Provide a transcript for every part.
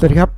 สวัสดีครับ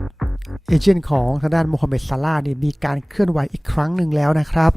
เอเจนต์ของทางด้านโมฮัมเหม็ดซาลาห์นี่มีการเคลื่อนไหวอีกครั้งหนึ่งแล้วนะครับ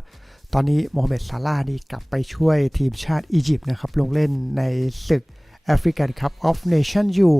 ตอนนี้โมฮัมเหม็ดซาลาห์นี่กลับไปช่วยทีมชาติอียิปต์นะครับ ลงเล่นในศึกแอฟริกันคัพออฟเนชั่นอยู่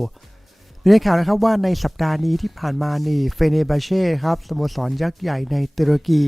มีในข่าวนะครับว่าในสัปดาห์นี้ที่ผ่านมานี่เฟเนบาเช่ครับสโมสรยักษ์ใหญ่ในตุรกี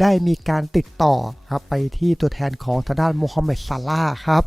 ได้มีการติดต่อครับไปที่ตัวแทนของทางด้านโมฮัมเหม็ดซาลาห์ครับ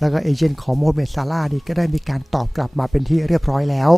แล้วก็เอเจนต์ของโมฮัมเหม็ดซาลาห์นี่ก็ได้มีการตอบกลับมาเป็นที่เรียบร้อยแล้ว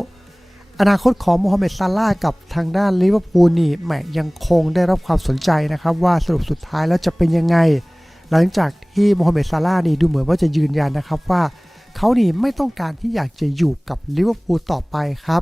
อนาคตของโมฮัมเหม็ดซาลาห์กับทางด้านลิเวอร์พูลนี่แหมยังคงได้รับความสนใจนะครับว่าสรุปสุดท้ายแล้วจะเป็นยังไง หลังจากที่โมฮัมเหม็ดซาลาห์นี่ดูเหมือนว่าจะยืนยันนะครับว่าเขานี่ไม่ต้องการที่อยากจะอยู่กับลิเวอร์พูลต่อไปครับ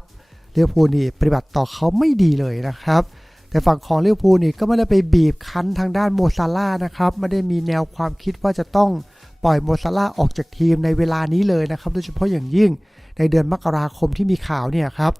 ลิเวอร์พูลนี่ปฏิบัติต่อเขาไม่ดีเลยนะครับแต่ฝั่งของลิเวอร์พูลนี่ก็ไม่ได้ไปบีบคั้นทางด้านโมซาลาห์นะครับไม่ได้มีแนวความคิดว่าจะต้อง ปล่อยโมซาลาออกจากทีมในเวลานี้เลยนะครับโดยเฉพาะอย่างยิ่งในเดือนมกราคมที่มีข่าวเนี่ยครับ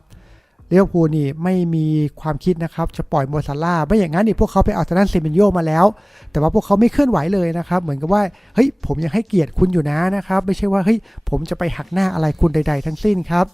ลิเวอร์พูลนี่ไม่มีความคิดนะครับจะปล่อยโมซาร่าไม่อย่างนั้นนี่พวกเขาไปเอาทางด้านเซเมนโยมาแล้ว แต่ว่าพวกเขาไม่เคลื่อนไหวเลยนะครับ เหมือนกับว่าเฮ้ยผมยังให้เกียรติคุณอยู่นะนะครับ ไม่ใช่ว่าเฮ้ยผมจะไปหักหน้าอะไรคุณใด ๆ ทั้งสิ้นครับ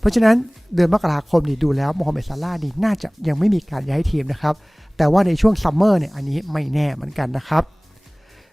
เพราะฉะนั้นเดือนมกราคมนี่ดูแล้วโมฮัมเหม็ดซาร่านี่น่าจะยังไม่มีการย้ายทีมนะครับแต่ว่าในช่วงซัมเมอร์เนี่ยอันนี้ไม่แน่เหมือนกันนะครับ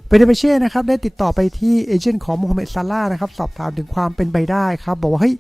เปเดเปเช่นะครับได้ติดต่อไปที่เอเจนต์ของโมฮัมเหม็ดซาร่านะครับสอบถามถึงความเป็นไปได้ครับ บอกว่าเฮ้ย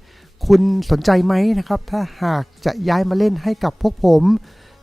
คุณสนใจไหมนะครับถ้าหากจะย้ายมาเล่นให้กับพวกผม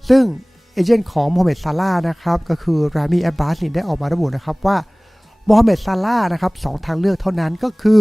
ซึ่งเอเจนต์ของโมฮัมเหม็ดซาร่านะครับก็คือรามีแอบบาสนี่ได้ออกมาระบุนะครับว่าโมฮัมเหม็ดซาร่านะครับสองทางเลือกเท่านั้นก็คือ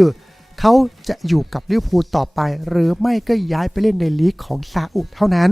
เขาจะอยู่กับลิเวอร์พูลต่อไป หรือไม่ก็ย้ายไปเล่นในลีกของซาอุดเท่านั้น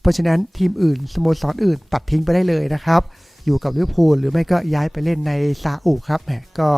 เพราะฉะนั้นทีมอื่นสโมสรอื่นตัดทิ้งไปได้เลยนะครับ อยู่กับลิเวอร์พูลหรือไม่ก็ย้ายไปเล่นในซาอุครับแหมก็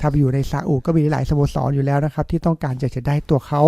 ถ้าอยู่ในซาอุก็มีหลายสโมสรอยู่แล้วนะครับ ที่ต้องการจะจะได้ตัวเขา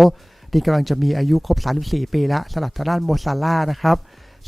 ที่กำลังจะมีอายุครบ 34 ปีแล้วสำหรับทางด้านโมซาร่านะครับ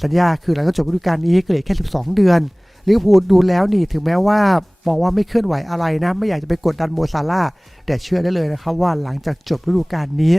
สัญญาคือหลังจากจบฤดูกาลนี้เหลือแค่ 12 เดือนลิเวอร์พูลดูแล้วนี่ถึงแม้ว่ามองว่าไม่เคลื่อนไหวอะไรนะ ไม่อยากจะไปกดดันโมซาร่าแต่เชื่อได้เลยนะครับว่าหลังจากจบฤดูกาลนี้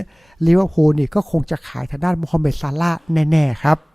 ลิเวอร์พูลนี่ก็คงจะขายทางด้านโมฮัมเหม็ดซาร่าแน่ๆครับ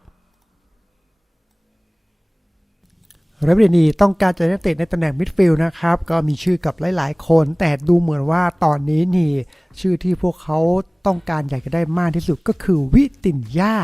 เรเบรนีต้องการจะนักเตะในตำแหน่งมิดฟิลด์นะครับ ก็มีชื่อกับหลาย ๆ คน แต่ดูเหมือนว่าตอนนี้นี่ ชื่อที่พวกเขาต้องการอยากจะได้มากที่สุดก็คือวิตินยา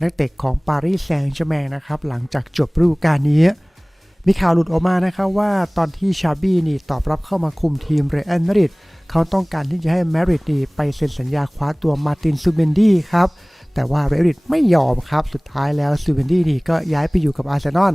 นักเตะของปารีสแซงต์แชร์แมงนะครับ หลังจากจบฤดูกาลนี้ มีข่าวหลุดออกมานะครับว่าตอนที่ชาบี้นี่ตอบรับเข้ามาคุมทีมเรอัลมาดริดเขาต้องการที่จะให้แมริดนี่ไปเซ็นสัญญาคว้าตัวมาตินซูเบนดี้ครับ แต่ว่าเรอัลมาดริดไม่ยอมครับ สุดท้ายแล้วซูเบนดี้นี่ก็ย้ายไปอยู่กับอาร์เซนอล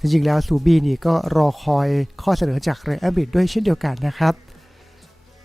จริงๆแล้วซูบีนี่ก็รอคอยข้อเสนอจากเรอัลมาดริดด้วยเช่นเดียวกันนะครับ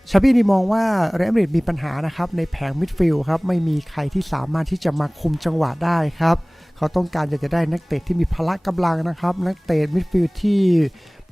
ชาบี้นี่มองว่าเรอัลมาดริดมีปัญหานะครับในแผงมิดฟิลด์ครับไม่มีใครที่สามารถที่จะมาคุมจังหวะได้ครับ เขาต้องการอยากจะได้นักเตะที่มีพละกำลังนะครับ นักเตะมิดฟิลด์ที่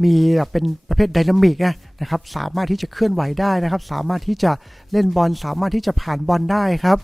มีแบบเป็นประเภทไดนามิกนะครับสามารถที่จะเคลื่อนไหวได้นะครับ สามารถที่จะเล่นบอลสามารถที่จะผ่านบอลได้ครับ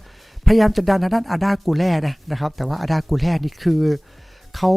พยายามจะดันทางด้านอาดากูแล่นะนะครับ แต่ว่าอาดากูแล่นี่คือเขา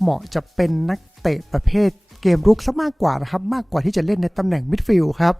เหมาะจะเป็นนักเตะประเภทเกมรุกซะมากกว่านะครับ มากกว่าที่จะเล่นในตำแหน่งมิดฟิลด์ครับ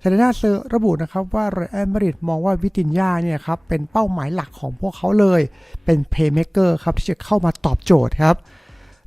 เซเลนาเซอร์ระบุนะครับว่าเรอัลมาดริดมองว่าวิตินยาเนี่ยครับเป็นเป้าหมายหลักของพวกเขาเลย เป็นเพย์เม k เกอร์ครับที่จะเข้ามาตอบโจทย์ครับ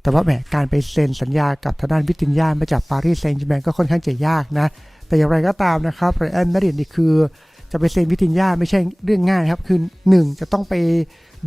แต่ว่าแหมการไปเซ็นสัญญากับทางด้านวิตินยามาจากปารีสแซงต์แชร์แมงก็ค่อนข้างจะยากนะ แต่อย่างไรก็ตามนะครับเรอัลมาดริดนี่คือ จะไปเซ็นวิตินยาไม่ใช่เรื่องง่ายครับ คือ 1 จะต้องไป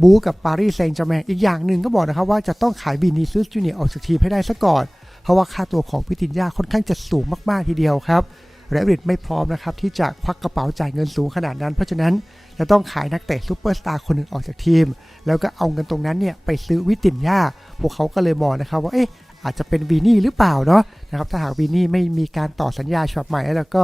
บู๊กับปารีสแซงต์แชร์แมงอีกอย่างหนึ่งก็บอกนะครับว่าจะต้องขายบีนีซูสจูเนียออกจากทีมให้ได้ซะก่อน เพราะว่าค่าตัวของวิตินยาค่อนข้างจะสูงมากๆทีเดียวครับเรดริดไม่พร้อมนะครับที่จะควักกระเป๋าจ่ายเงินสูงขนาดนั้น เพราะฉะนั้นจะต้องขายนักเตะซูเปอร์สตาร์คนหนึ่งออกจากทีม แล้วก็เอาเงินตรงนั้นเนี่ยไปซื้อวิตินยาพวกเขาก็เลยมองนะครับว่าเอ๊ะอาจจะเป็นวีนี่หรือเปล่าเนาะนะครับถ้าหากวีนี่ไม่มีการต่อสัญญาฉบับใหม่แล้วก็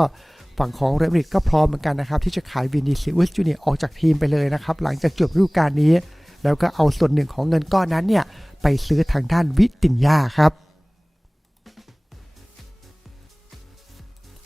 ฝั่งของเรอัลมาดริดก็พร้อมเหมือนกันนะครับ ที่จะขายวินิซิอุสจูเนียออกจากทีมไปเลยนะครับ หลังจากจบฤดูกาลนี้ แล้วก็เอาส่วนหนึ่งของเงินก้อนนั้นเนี่ยไปซื้อทางด้านวิตินยาครับ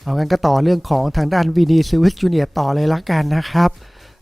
เอางั้นก็ต่อเรื่องของทางด้านวีนีซิวิสจูเนียต่อเลยละกันนะครับ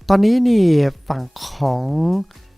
ตอนนี้นี่ฝั่งของ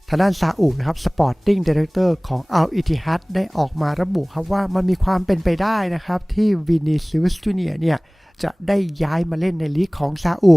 ทางด้านซาอุนะครับสปอร์ตติ้งดีเรคเตอร์ของอัลอิทิฮัดได้ออกมาระบุครับว่ามันมีความเป็นไปได้นะครับ ที่วีนีซิวิสจูเนียเนี่ย จะได้ย้ายมาเล่นในลีกของซาอุ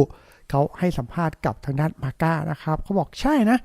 เขาให้สัมภาษณ์กับทางด้านมาก้านะครับเขาบอกใช่นะ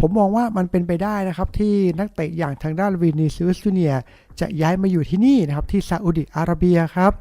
ผมมองว่ามันเป็นไปได้นะครับ ที่นักเตะอย่างทางด้านวีนีซิวสจูเนียจะย้ายมาอยู่ที่นี่นะครับที่ซาอุดิอาระเบียครับ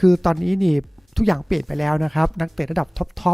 คือตอนนี้นี่ทุกอย่างเปลี่ยนไปแล้วนะครับ นักเตะระดับท็อปท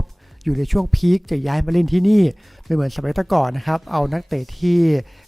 อยู่ในช่วงพีคจะย้ายมาเล่นที่นี่ไม่เหมือนสมัยต่ก่อนนะครับ เอานักเตะที่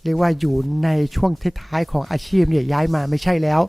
เรียกว่าอยู่ในช่วงท้ายๆของอาชีพเนี่ยย้ายมาไม่ใช่แล้ว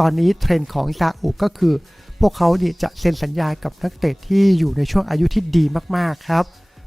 ตอนนี้เทรนด์ของซาอุก็คือ พวกเขาเนี่ยจะเซ็นสัญญากับนักเตะที่อยู่ในช่วงอายุที่ดีมากๆครับ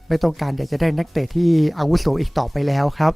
ไม่ต้องการอยากจะได้นักเตะที่อาวุโสอีกต่อไปแล้วครับ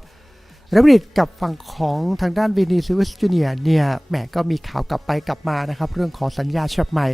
เรอัลมาดริดกับฝั่งของทางด้านวินีซิอุสจูเนียร์เนี่ยแหมก็มีข่าวกลับไปกลับมานะครับ เรื่องของสัญญาฉบับใหม่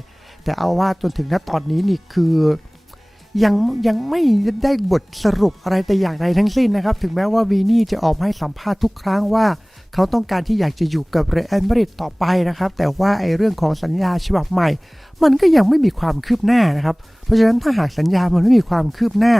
แต่เอาว่าจนถึงณตอนนี้นี่คือยังยังไม่ได้บทสรุปอะไรแต่อย่างใดทั้งสิ้นนะครับ ถึงแม้ว่าวีนี่จะออกให้สัมภาษณ์ทุกครั้งว่า เขาต้องการที่อยากจะอยู่กับเรอัลมาดริดต่อไปนะครับ แต่ว่าไอ้เรื่องของสัญญาฉบับใหม่ มันก็ยังไม่มีความคืบหน้านะครับ เพราะฉะนั้นถ้าหากสัญญามันไม่มีความคืบหน้า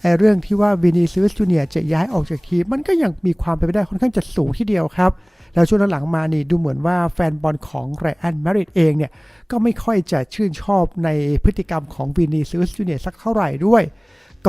ไอ้เรื่องที่ว่าวินีซิอุสจูเนียจะย้ายออกจากทีมมันก็ยังมีความเป็นไปได้ค่อนข้างจะสูงทีเดียวครับแล้วช่วงหลังๆมานี่ดูเหมือนว่าแฟนบอลของไรอันมาริดเองเนี่ย ก็ไม่ค่อยจะชื่นชอบในพฤติกรรมของวินีซิอุสจูเนียสักเท่าไหร่ด้วย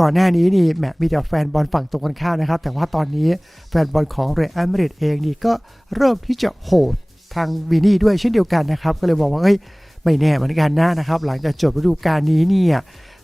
ก่อนหน้านี้นี่แหมมีแต่แฟนบอลฝั่งตรงกันข้ามนะครับ แต่ว่าตอนนี้แฟนบอลของเรอัลมาดริดเองนี่ก็เริ่มที่จะโหดทางวินี่ด้วยเช่นเดียวกันนะครับ ก็เลยบอกว่าเอ้ยไม่แน่เหมือนกันนะนะครับ หลังจากจบฤดูกาลนี้เนี่ย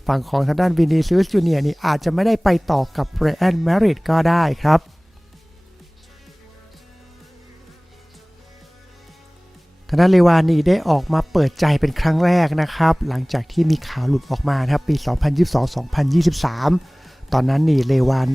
ฝั่งของทางด้านวินีซิอุสจูเนียนี่อาจจะไม่ได้ไปต่อกับเรอัลมาดริดก็ได้ครับ ทางด้านเลวานีได้ออกมาเปิดใจเป็นครั้งแรกนะครับ หลังจากที่มีข่าวหลุดออกมานะครับปี 2022-2023 ตอนนั้นนี่เลวาน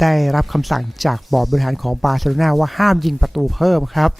ได้รับคำสั่งจากบอร์ดบริหารของบาร์เซโลนาว่าห้ามยิงประตูเพิ่มครับ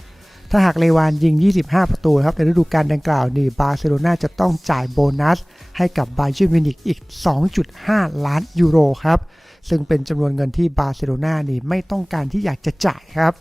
ถ้าหากเลวานยิง 25 ประตูครับในฤดูกาลดังกล่าวนี่บาร์เซโลนาจะต้องจ่ายโบนัส ให้กับบาเยิร์นมิวนิกอีก 2.5 ล้านยูโรครับ ซึ่งเป็นจำนวนเงินที่บาร์เซโลนานี่ไม่ต้องการที่อยากจะจ่ายครับ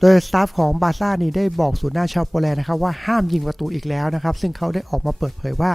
โดยสตาฟของบาร์ซ่านี่ได้บอกศูนย์หน้าชาวโปแลนด์นะครับว่าห้ามยิงประตูอีกแล้วนะครับ ซึ่งเขาได้ออกมาเปิดเผยว่า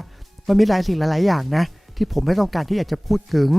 มันมีหลายสิ่งหลาย ๆ อย่างนะ ที่ผมไม่ต้องการที่อยากจะพูดถึง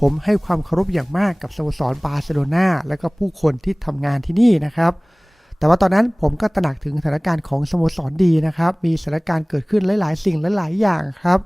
ผมให้ความเคารพอย่างมากกับสโมสรบาร์เซโลนาและก็ผู้คนที่ทำงานที่นี่นะครับ แต่ว่าตอนนั้นผมก็ตระหนักถึงสถานการณ์ของสโมสรดีนะครับ มีสถานการณ์เกิดขึ้นหลาย ๆ สิ่งหลาย ๆ อย่างครับ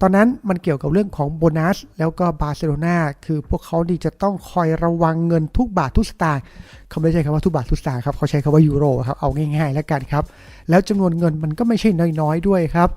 ตอนนั้นมันเกี่ยวกับเรื่องของโบนัส แล้วก็บาร์เซโลนาคือพวกเขาดีจะต้องคอยระวังเงินทุกบาททุกสตางค์เขาไม่ใช้คำว่าทุกบาททุกสตางค์ครับเขาใช้คำว่ายูโรครับเอาง่ายๆแล้วกันครับ แล้วจำนวนเงินมันก็ไม่ใช่น้อยๆด้วยครับ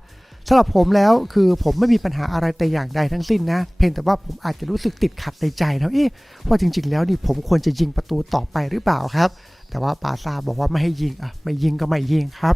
สำหรับผมแล้วคือผมไม่มีปัญหาอะไรแต่อย่างใดทั้งสิ้นนะ เพียงแต่ว่าผมอาจจะรู้สึกติดขัดในใจนะเอ๊ะว่าจริง ๆ แล้วนี่ผมควรจะยิงประตูต่อไปหรือเปล่าครับ แต่ว่าปาซาบอกว่าไม่ให้ยิงอะไม่ยิงก็ไม่ยิงครับ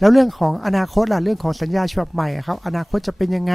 แล้วเรื่องของอนาคตล่ะเรื่องของสัญญาฉบับใหม่ครับอนาคตจะเป็นยังไง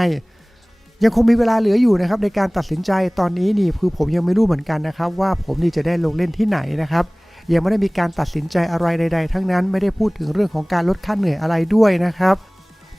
ยังคงมีเวลาเหลืออยู่นะครับในการตัดสินใจตอนนี้นี่คือผมยังไม่รู้เหมือนกันนะครับ ว่าผมนี่จะได้ลงเล่นที่ไหนนะครับยังไม่ได้มีการตัดสินใจอะไรใด ๆ ทั้งนั้นไม่ได้พูดถึงเรื่องของการลดค่าเหนื่อยอะไรด้วยนะครับ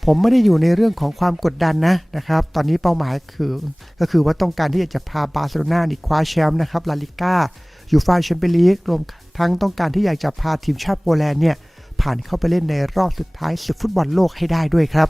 ผมไม่ได้อยู่ในเรื่องของความกดดันนะนะครับ ตอนนี้เป้าหมายคือก็คือว่าต้องการที่จะพาบาร์เซโลนาอีคว้าแชมป์นะครับลาลิก้ายูฟ่าแชมเปี้ยนลีกรวมทั้งต้องการที่อยากจะพาทีมชาติโปแลนด์เนี่ย ผ่านเข้าไปเล่นในรอบสุดท้ายศึกฟุตบอลโลกให้ได้ด้วยครับ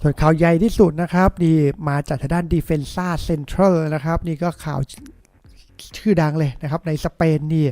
ส่วนข่าวใหญ่ที่สุดนะครับนี่มาจากทางด้าน Defensa Central นะครับ นี่ก็ข่าวชื่อดังเลยนะครับในสเปนนี่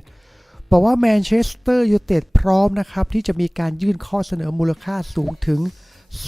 บอกว่าแมนเชสเตอร์ยูไนเต็ดพร้อมนะครับ ที่จะมีการยื่นข้อเสนอมูลค่าสูงถึง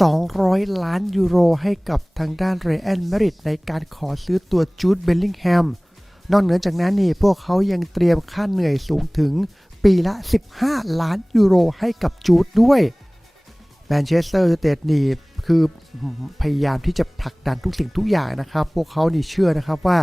200 ล้านยูโรให้กับทางด้านเรอัลมาดริดในการขอซื้อตัวจูดเบลลิงแฮม นอกเหนือจากนั้นนี่พวกเขายังเตรียมค่าเหนื่อยสูงถึงปีละ 15 ล้านยูโรให้กับจูดด้วยแมนเชสเตอร์ยูไนเต็ดนี่คือพยายามที่จะผลักดันทุกสิ่งทุกอย่างนะครับ พวกเขานี่เชื่อนะครับว่า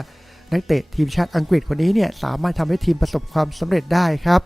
นักเตะทีมชาติอังกฤษคนนี้เนี่ยสามารถทำให้ทีมประสบความสำเร็จได้ครับ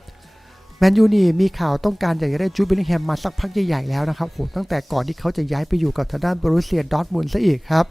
แมนยูนี่มีข่าวต้องการอยากจะได้จูดเบลลิงแฮมมาสักพักใหญ่ๆแล้วนะครับโหตั้งแต่ก่อนที่เขาจะย้ายไปอยู่กับทางด้านบรูเซียดอทมุนซะอีกครับ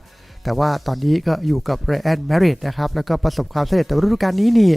แต่ว่าตอนนี้ก็อยู่กับเรอันแมริดนะครับ แล้วก็ประสบความสำเร็จแต่ฤดูกาลนี้นี่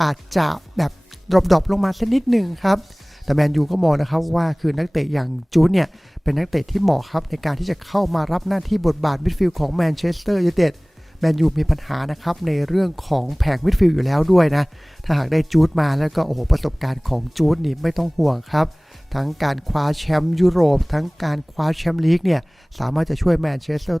อาจจะแบบดรอปลงมาสักนิดหนึ่งครับ แต่แมนยูก็มองนะครับว่าคือนักเตะอย่างจูดเนี่ย เป็นนักเตะที่เหมาะครับในการที่จะเข้ามารับหน้าที่บทบาทมิดฟิลด์ของแมนเชสเตอร์ยูไนเต็ดแมนยูมีปัญหานะครับในเรื่องของแผงมิดฟิลด์อยู่แล้วด้วยนะ ถ้าหากได้จูดมาแล้วก็โอ้โหประสบการณ์ของจูดนี่ไม่ต้องห่วงครับ ทั้งการคว้าแชมป์ยุโรป ทั้งการคว้าแชมป์ลีกเนี่ยสามารถจะช่วยแมนเชสเตอร์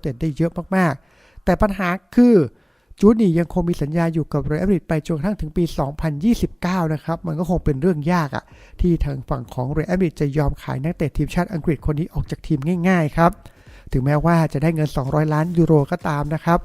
เต็ดได้เยอะมากๆ แต่ปัญหาคือจูดนี่ยังคงมีสัญญาอยู่กับเรอัลมาดริดไปจนกระทั่งถึงปี 2029 นะครับ มันก็คงเป็นเรื่องยากอะ่ะที่ทางฝั่งของเรอัลมาดริดจะยอมขายนักเตะทีมชาติอังกฤษคนนี้ออกจากทีมง่ายๆครับ ถึงแม้ว่าจะได้เงิน 200 ล้านยูโรก็ตามนะครับ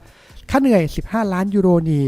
ค่าเหนื่อย 15 ล้านยูโรนี่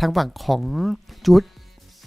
ทางฝั่งของจูด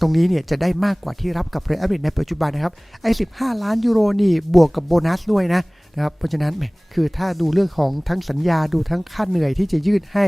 ตรงนี้เนี่ยจะได้มากกว่าที่รับกับเรอัลมาดริดในปัจจุบันนะครับไอ้15 ล้านยูโรนี่บวกกับโบนัสด้วยนะนะครับเพราะฉะนั้นแหมคือถ้าดูเรื่องของทั้งสัญญาดูทั้งค่าเหนื่อยที่จะยืดให้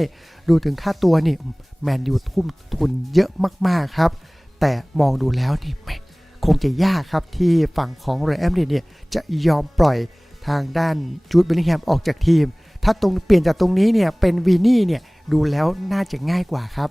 ดูถึงค่าตัวนี่แมนยูทุ่มทุนเยอะมากๆครับ แต่มองดูแล้วนี่แหมคงจะยากครับที่ฝั่งของเรอัลมาดริดเนี่ยจะยอมปล่อยทางด้านจูดเบลลิงแฮมออกจากทีม ถ้าตรงเปลี่ยนจากตรงนี้เนี่ยเป็นวีนี่เนี่ยดูแล้วน่าจะง่ายกว่าครับ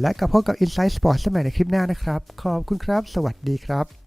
และกับพบกับ Inside Sport สมัยในคลิปหน้านะครับ ขอบคุณครับ สวัสดีครับ